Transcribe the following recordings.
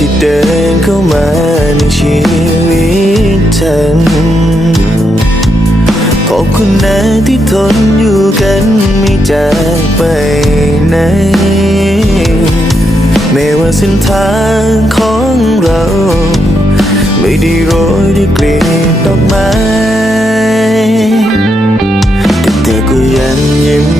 ที่เดินเข้ามาในชีวิตฉัน ขอบคุณนะที่ทนอยู่กันไม่จากไปไหน ไม่ว่าเส้นทางของเรา ไม่ได้โรยด้วยกลิ่น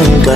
นไกล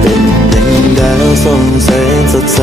เป็นดังดาวส่องแสงสดใส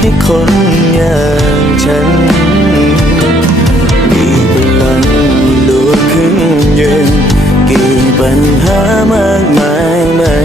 ให้คนอย่างฉัน มีพลังดูขึ้นยืนกี่ปัญหามากมายไม่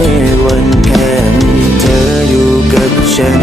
วันแค่มีเธออยู่กับฉัน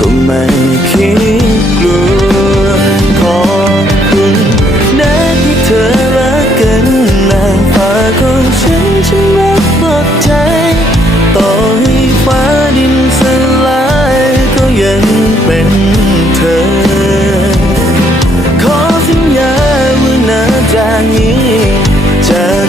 ก็ไม่คิดกลัว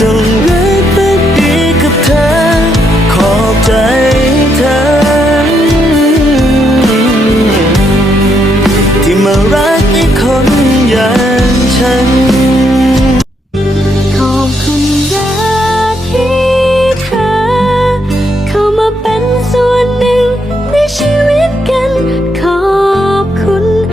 จะ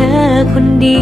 แค่คนเดี